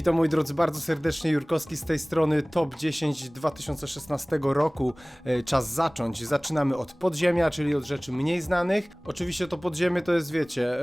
Witam moi drodzy bardzo serdecznie, Jurkowski z tej strony Top 10 2016 roku. E, Czas zacząć. Zaczynamy od podziemia, czyli od rzeczy mniej znanych. Oczywiście to podziemie to jest, wiecie,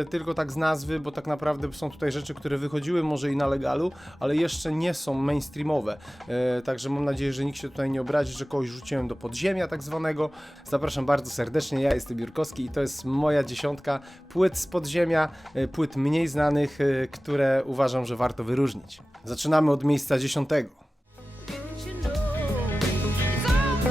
e, tylko tak z nazwy, bo tak naprawdę są tutaj rzeczy, które wychodziły może i na legalu, ale jeszcze nie są mainstreamowe. E, Także mam nadzieję, że nikt się tutaj nie obrazi, że kogoś rzuciłem do podziemia tak zwanego. Zapraszam bardzo serdecznie, ja jestem Jurkowski i to jest moja dziesiątka płyt z podziemia, płyt mniej znanych, które uważam, że warto wyróżnić. Zaczynamy od miejsca dziesiątego.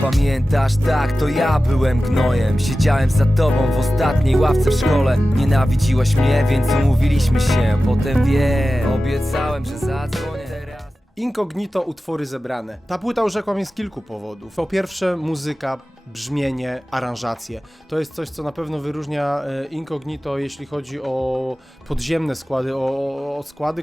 Pamiętasz, tak, to ja byłem gnojem Siedziałem za tobą w ostatniej ławce w szkole Nienawidziłaś mnie, więc umówiliśmy się Potem wiem, obiecałem, że zadzwonię teraz Incognito utwory zebrane. Ta płyta urzekła mnie z kilku powodów. Po pierwsze, muzyka, brzmienie, aranżacje. To jest coś, co na pewno wyróżnia e, Incognito, jeśli chodzi o podziemne składy, o, o składy,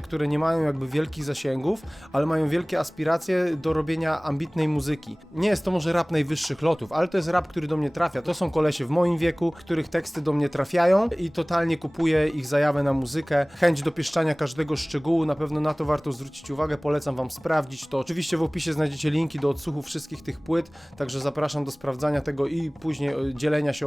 które nie mają jakby wielkich zasięgów, ale mają wielkie aspiracje do robienia ambitnej muzyki. Nie jest to może rap najwyższych lotów, ale to jest rap, który do mnie trafia. To są kolesie w moim wieku, których teksty do mnie trafiają i totalnie kupuję ich zajawę na muzykę. Chęć dopieszczania każdego szczegółu, na pewno na to warto zwrócić uwagę, polecam wam sprawdzić to. Oczywiście w opisie znajdziecie linki do odsłuchu wszystkich tych płyt, także zapraszam do sprawdzania tego i później e, dzielenia się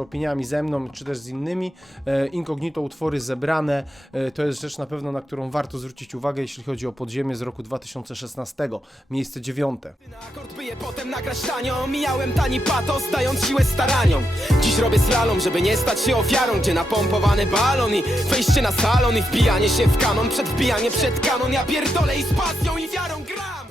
opiniami ze mną, czy też z innymi. E, Incognito utwory zebrane, e, to jest rzecz na pewno, na którą warto zwrócić uwagę, jeśli chodzi o podziemie z roku 2016. Miejsce dziewiąte. Na akord by je potem nagrać tanio Mijałem tani patos, dając siłę staraniom Dziś robię slalom, żeby nie stać się ofiarą Gdzie napompowany balon i wejście na salon I wbijanie się w kanon, przed wbijanie przed kanon Ja pierdolę i z pasją i wiarą gram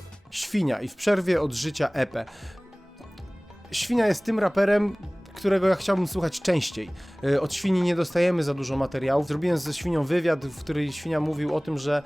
Świnia i w przerwie od życia EP. Świnia jest tym raperem, którego ja chciałbym słuchać częściej. E, Od Świni nie dostajemy za dużo materiałów. Zrobiłem ze Świnią wywiad, w którym Świnia mówił o tym, że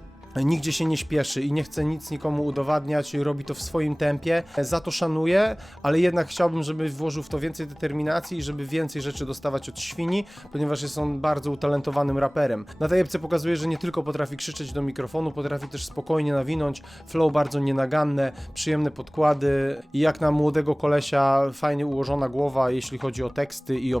nigdzie się nie śpieszy i nie chce nic nikomu udowadniać, robi to w swoim tempie. Za to szanuję, ale jednak chciałbym, żeby włożył w to więcej determinacji i żeby więcej rzeczy dostawać od świni, ponieważ jest on bardzo utalentowanym raperem. Na tej epce pokazuje, że nie tylko potrafi krzyczeć do mikrofonu, potrafi też spokojnie nawinąć, flow bardzo nienaganne, przyjemne podkłady i jak na młodego kolesia fajnie ułożona głowa, jeśli chodzi o teksty i o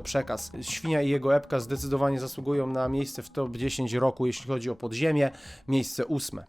przekaz. Świnia i jego epka zdecydowanie zasługują na miejsce w top 10 roku, jeśli chodzi o podziemie, miejsce ósme.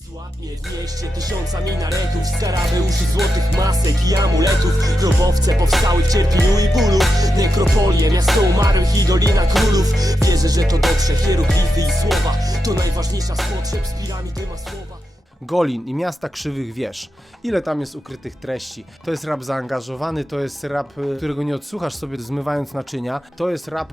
Złapie w mieście tysiąca minaretów Skaraby uszy złotych masek i amuletów. Grobowce powstały w cierpieniu i bólu. Nekropolie, miasto umarłych i dolina królów. Wierzę, że to dotrze hieroglify i słowa. To najważniejsza z potrzeb z piramidy ma słowa Golin i miasta krzywych wież. Ile tam jest ukrytych treści? To jest rap zaangażowany, to jest rap, y, którego nie odsłuchasz sobie zmywając naczynia. To jest rap,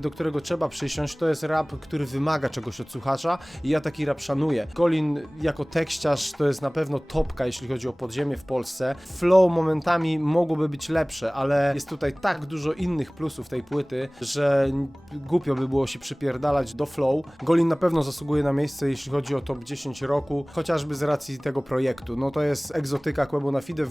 do którego trzeba przysiąść. To jest rap, który wymaga czegoś od słuchacza i ja taki rap szanuję. Golin jako tekściarz to jest na pewno topka, jeśli chodzi o podziemie w Polsce. Flow momentami mogłoby być lepsze, ale jest tutaj tak dużo innych plusów tej płyty, że głupio by było się przypierdalać do flow. Golin na pewno zasługuje na miejsce, jeśli chodzi o top 10 roku, chociażby z racji tego projektu. No to jest egzotyka Quebo na Fide w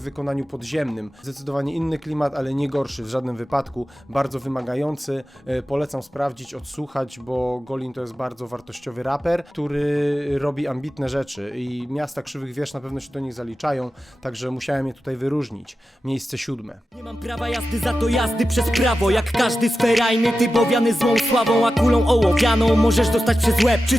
wykonaniu podziemnym. Zdecydowanie inny klimat, ale nie gorszy w żadnym wypadku. Bardzo wymagający. E, Polecam sprawdzić, odsłuchać, bo Golin to jest bardzo wartościowy raper, który robi ambitne rzeczy i miasta krzywych wież na pewno się do nich zaliczają, także musiałem je tutaj wyróżnić. Miejsce siódme. Nie mam prawa jazdy, za to jazdy przez prawo Jak każdy sferajny, ty bowiany złą sławą A kulą ołowianą możesz dostać przez łeb Czy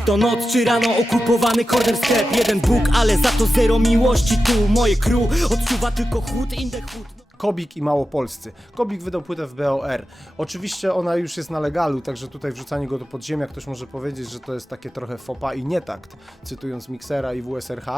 to noc, czy rano, okupowany korner sklep Jeden Bóg, ale za to zero miłości Tu moje crew odczuwa tylko chłód, indek chłód Kobik i Małopolscy. Kobik wydał płytę w BOR. Oczywiście ona już jest na legalu, także tutaj wrzucanie go do podziemia, ktoś może powiedzieć, że to jest takie trochę fopa i nietakt, cytując Mixera i WSRH,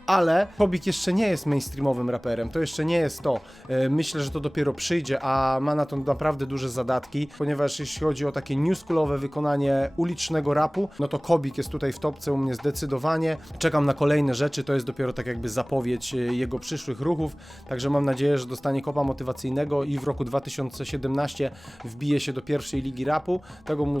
ale Kobik jeszcze nie jest mainstreamowym raperem, to jeszcze nie jest to. E, Myślę, że to dopiero przyjdzie, a ma na to naprawdę duże zadatki, ponieważ jeśli chodzi o takie newschoolowe wykonanie ulicznego rapu, no to Kobik jest tutaj w topce u mnie zdecydowanie. Czekam na kolejne rzeczy, to jest dopiero tak jakby zapowiedź e, jego przyszłych ruchów, także mam nadzieję, że dostanie kopa motywacyjnego i w roku 2017 wbije się do pierwszej ligi rapu. Tego mu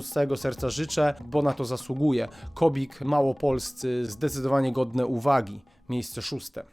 z całego serca życzę, bo na to zasługuje. Kobik, Małopolscy, zdecydowanie godne uwagi. Miejsce szóste.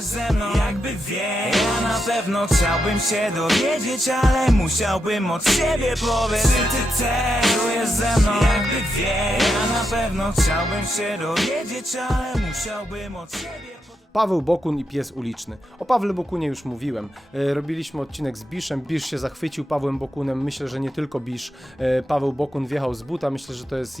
Czujesz ze mną jakby wie Ja na pewno chciałbym się dowiedzieć, ale musiałbym od siebie powiedzieć Czy ty ze mną, jakby wie Ja na pewno chciałbym się dowiedzieć, ale musiałbym od siebie Paweł Bokun i pies uliczny. O Pawle Bokunie już mówiłem. E, robiliśmy odcinek z Biszem. Bisz się zachwycił Pawłem Bokunem. Myślę, że nie tylko Bisz. E, Paweł Bokun wjechał z buta. Myślę, że to jest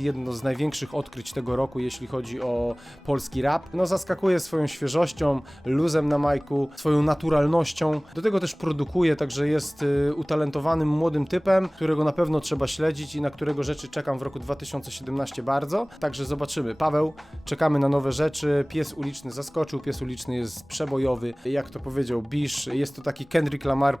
jedno z największych odkryć tego roku, jeśli chodzi o polski rap. No zaskakuje swoją świeżością, luzem na majku, swoją naturalnością. Do tego też produkuje, także jest e, utalentowanym młodym typem, którego na pewno trzeba śledzić i na którego rzeczy czekam w roku 2017 bardzo. Także zobaczymy. Paweł, czekamy na nowe rzeczy. Pies uliczny zaskoczył, pies uliczny jest przebojowy. Jak to powiedział Bisz, jest to taki Kendrick Lamar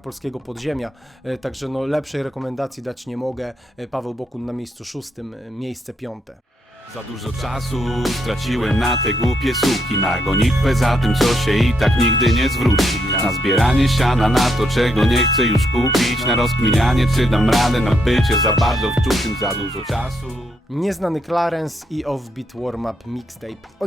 polskiego podziemia. E, Także no lepszej rekomendacji dać nie mogę. E, Paweł Bokun na miejscu szóstym, e, miejsce piąte. Za dużo czasu straciłem na te głupie suki Na gonitwę za tym, co się i tak nigdy nie zwróci Na zbieranie siana, na to, czego nie chcę już kupić Na rozkminianie, czy dam radę na bycie za bardzo wczutym Za dużo czasu Nieznany Clarence i Offbeat Warm-Up Mixtape. O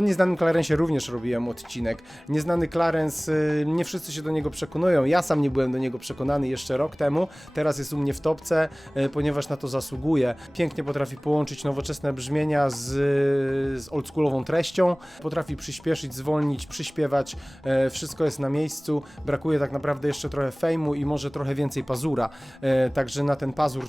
Nieznanym Clarencie również robiłem odcinek. Nieznany Clarence, y, nie wszyscy się do niego przekonują. Ja sam nie byłem do niego przekonany jeszcze rok temu. Teraz jest u mnie w topce, y, ponieważ na to zasługuje. Pięknie potrafi połączyć nowoczesne brzmienia z, z oldschoolową treścią. Potrafi przyspieszyć, zwolnić, przyśpiewać. E, Wszystko jest na miejscu. Brakuje tak naprawdę jeszcze trochę fejmu i może trochę więcej pazura. E, Także na ten pazur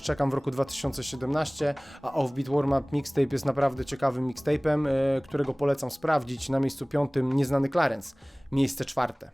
czekam w roku 2017, a Offbeat Warm-Up Mixtape jest naprawdę ciekawym mixtape'em, e, którego polecam sprawdzić. Na miejscu piątym Nieznany Clarence, miejsce czwarte.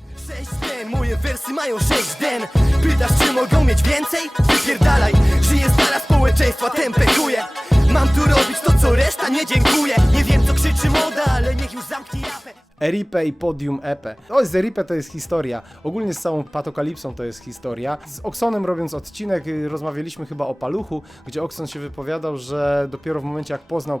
6 ten, moje wersy mają 6 den Pytasz czy mogą mieć więcej? Wypierdalaj Żyję z dala społeczeństwa, temperuję Mam tu robić to co reszta, nie dziękuję. Nie wiem co krzyczy moda, ale niech już zamknie japę Eripe i Podium Epe. O, z Eripe to jest historia. Ogólnie z całą Patokalipsą to jest historia. Z Oksonem robiąc odcinek y, rozmawialiśmy chyba o Paluchu, gdzie Okson się wypowiadał, że dopiero w momencie jak poznał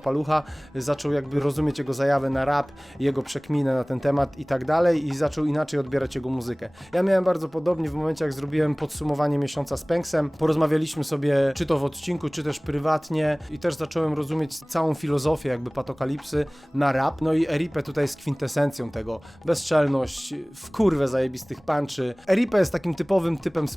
Palucha, y, zaczął jakby rozumieć jego zajawę na rap, jego przekminę na ten temat i tak dalej i zaczął inaczej odbierać jego muzykę. Ja miałem bardzo podobnie w momencie jak zrobiłem podsumowanie miesiąca z Penksem. Porozmawialiśmy sobie czy to w odcinku, czy też prywatnie i też zacząłem rozumieć całą filozofię jakby Patokalipsy na rap. No i Eripe tutaj jest kwintesencją tego. Bezczelność, w kurwę zajebistych punczy. Eripe jest takim typowym typem z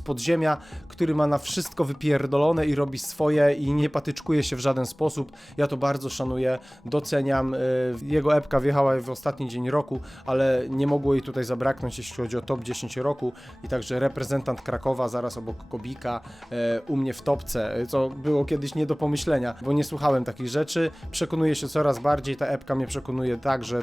podziemia, który ma na wszystko wypierdolone i robi swoje i nie patyczkuje się w żaden sposób. Ja to bardzo szanuję, doceniam. Y, Jego epka wjechała w ostatni dzień roku, ale nie mogło jej tutaj zabraknąć, jeśli chodzi o top 10 roku. I także reprezentant Krakowa, zaraz obok Kobika, y, u mnie w topce, y, co było kiedyś nie do pomyślenia, bo nie słuchałem takich rzeczy. Przekonuję się coraz bardziej, ta epka mnie przekonuje także,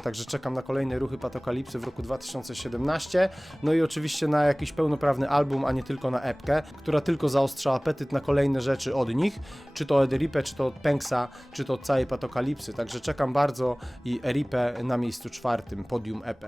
także czekam na kolejne ruchy Patokalipsy w roku 2017. No i oczywiście na jakiś pełnoprawny album, a nie tylko na epkę, która tylko zaostrza apetyt na kolejne rzeczy od nich, czy to od Eripe, czy to od Penksa, czy to od całej Patokalipsy. Także czekam bardzo i Eripe na miejscu czwartym, podium EP.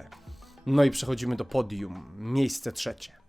No i przechodzimy do podium, miejsce trzecie.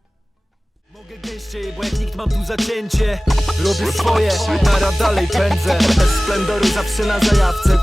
Mogę gęściej, bo jak nikt mam tu zacięcie Robię swoje, nara dalej pędzę Bez splendoru zawsze na zajawce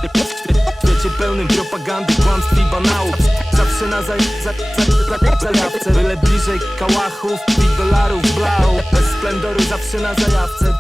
W świecie pełnym propagandy, kłamstw i banałów. Zawsze na zaj... za... za... za... zajawce Byle bliżej kałachów i dolarów blau Bez splendoru zawsze na zajawce.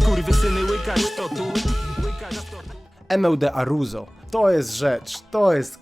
Skurwysyny łykać to tu. Łykać to tu. MLD Aruzo. To jest rzecz, to jest,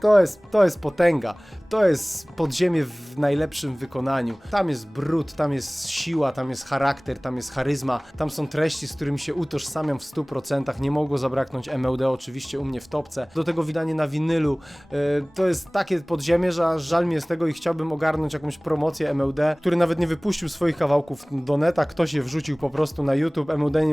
to jest, to jest potęga. To jest podziemie w najlepszym wykonaniu. Tam jest brud, tam jest siła, tam jest charakter, tam jest charyzma, tam są treści, z którymi się utożsamiam w 100%. Nie mogło zabraknąć MLD oczywiście u mnie w topce. Do tego wydanie na winylu. Yy, to jest takie podziemie, że żal mi jest tego i chciałbym ogarnąć jakąś promocję MLD, który nawet nie wypuścił swoich kawałków do neta. Ktoś je wrzucił po prostu na YouTube. MLD nie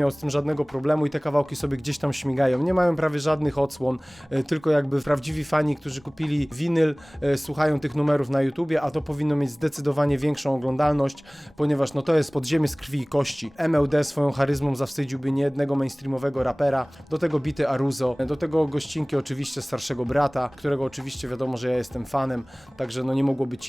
miał z tym żadnego problemu i te kawałki sobie gdzieś tam śmigają. Nie mają prawie żadnych odsłon, yy, tylko jakby prawdziwi fani, którzy kupili winyl, yy, słuchają tych numerów na YouTubie, a to powinno mieć zdecydowanie większą oglądalność, ponieważ no to jest podziemie z krwi i kości. MLD swoją charyzmą zawstydziłby niejednego mainstreamowego rapera, do tego bity Aruzo, do tego gościnki oczywiście starszego brata, którego oczywiście wiadomo, że ja jestem fanem, także no nie mogło być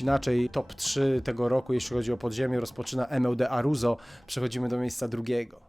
inaczej. Top 3 tego roku, jeśli chodzi o podziemie, rozpoczyna MLD Aruzo. Przechodzimy do miejsca drugiego.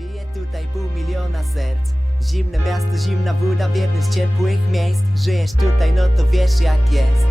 Bije tutaj pół miliona serc. Zimne miasto, zimna woda w jednym z ciepłych miejsc. Żyjesz tutaj, no to wiesz jak jest.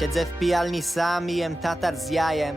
Siedzę w pijalni sam i jem tatar z jajem.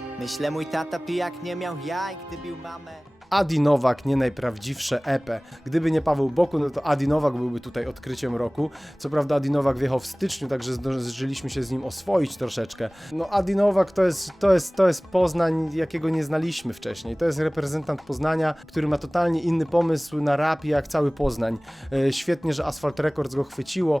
Myślę mój tata pijak nie miał jaj, gdy bił mamę Adi Nowak, nie najprawdziwsze EP. Gdyby nie Paweł Boku, no to Adi Nowak byłby tutaj odkryciem roku. Co prawda Adi Nowak wjechał w styczniu, także zdążyliśmy się z nim oswoić troszeczkę. No Adi Nowak to jest, to jest, to jest Poznań, jakiego nie znaliśmy wcześniej. To jest reprezentant Poznania, który ma totalnie inny pomysł na rap jak cały Poznań. E, Świetnie, że Asphalt Records go chwyciło.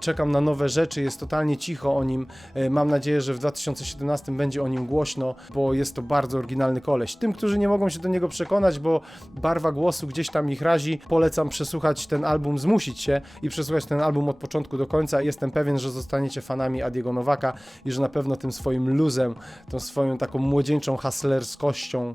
Czekam na nowe rzeczy, jest totalnie cicho o nim. E, Mam nadzieję, że w 2017 będzie o nim głośno, bo jest to bardzo oryginalny koleś. Tym, którzy nie mogą się do niego przekonać, bo barwa głosu gdzieś tam ich razi, polecam przesłuchać ten album, zmusić się i przesłuchać ten album od początku do końca. Jestem pewien, że zostaniecie fanami Adiego Nowaka i że na pewno tym swoim luzem, tą swoją taką młodzieńczą haslerskością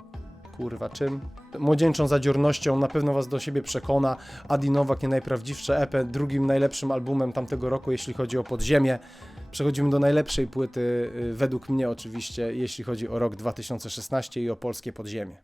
kurwa, czym? Młodzieńczą zadziornością na pewno was do siebie przekona. Adi Nowak, nie najprawdziwsze EP, drugim najlepszym albumem tamtego roku, jeśli chodzi o podziemie. Przechodzimy do najlepszej płyty, y, według mnie oczywiście, jeśli chodzi o rok 2016 i o polskie podziemie.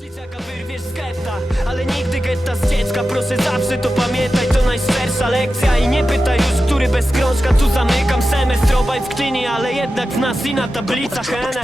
Dzieciaka wyrwiesz z getta, ale nigdy getta z dziecka Proszę zawsze to pamiętaj, to najszczersza lekcja I nie pytaj już, który bez krążka Tu zamykam semestr, obaj w klinie Ale jednak w nas i na tablicach Hene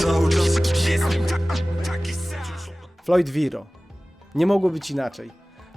Floyd Viro. Nie mogło być inaczej.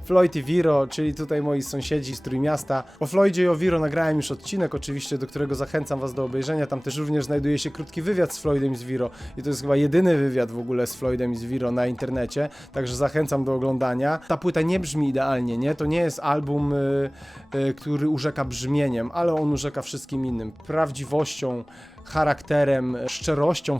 Floyd i Viro, czyli tutaj moi sąsiedzi z Trójmiasta. O Floydzie i o Viro nagrałem już odcinek oczywiście, do którego zachęcam was do obejrzenia. Tam też również znajduje się krótki wywiad z Floydem i z Viro. I to jest chyba jedyny wywiad w ogóle z Floydem i z Viro na internecie, także zachęcam do oglądania. Ta płyta nie brzmi idealnie, nie? To nie jest album, y, y, który urzeka brzmieniem, ale on urzeka wszystkim innym. Prawdziwością, charakterem, szczerością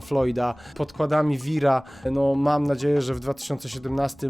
Floyda, podkładami Vira. No mam nadzieję, że w 2017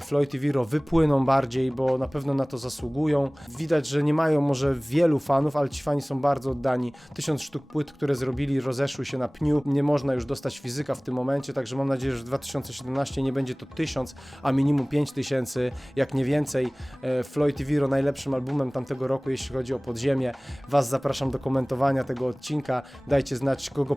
Floyd i Viro wypłyną bardziej, bo na pewno na to zasługują. Widać, że nie mają może wielu fanów, ale ci fani są bardzo oddani. Tysiąc sztuk płyt, które zrobili, rozeszły się na pniu. Nie można już dostać fizyka w tym momencie, także mam nadzieję, że w 2017 nie będzie to tysiąc, a minimum 5 tysięcy, jak nie więcej. E, Floyd i Viro najlepszym albumem tamtego roku, jeśli chodzi o podziemie. Was zapraszam do komentowania tego odcinka. Dajcie znać, kogo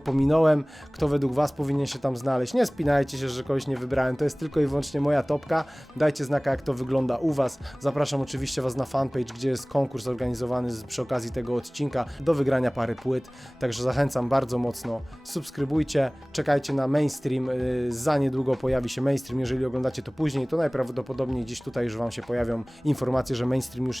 pominąłem, kto według Was powinien się tam znaleźć. Nie spinajcie się, że kogoś nie wybrałem. To jest tylko i wyłącznie moja topka. Dajcie znaka, jak to wygląda u Was. Zapraszam oczywiście Was na fanpage, gdzie jest konkurs organizowany przy okazji tego odcinka do wygrania pary płyt. Także zachęcam bardzo mocno. Subskrybujcie, czekajcie na mainstream. Yy, za niedługo pojawi się mainstream. Jeżeli oglądacie to później, to najprawdopodobniej gdzieś tutaj już Wam się pojawią informacje, że mainstream już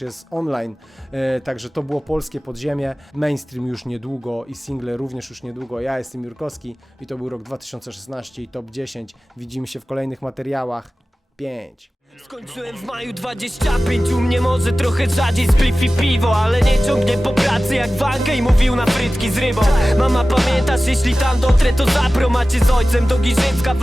jest online. Yy, także to było polskie podziemie. Mainstream już niedługo i single również już niedługo. Ja jestem Jurkowski i to był rok 2016 i top 10. Widzimy się w kolejnych materiałach. 5. Skończyłem w maju 25 U mnie może trochę rzadziej spliff i piwo Ale nie ciągnie po pracy jak walkę I mówił na frytki z rybą Mama pamiętasz, jeśli tam dotrę to zapromacie z ojcem Do Giżycka w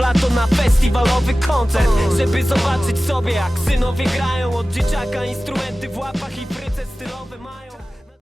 lato na festiwalowy koncert Żeby zobaczyć sobie jak synowie grają Od dzieciaka instrumenty w łapach i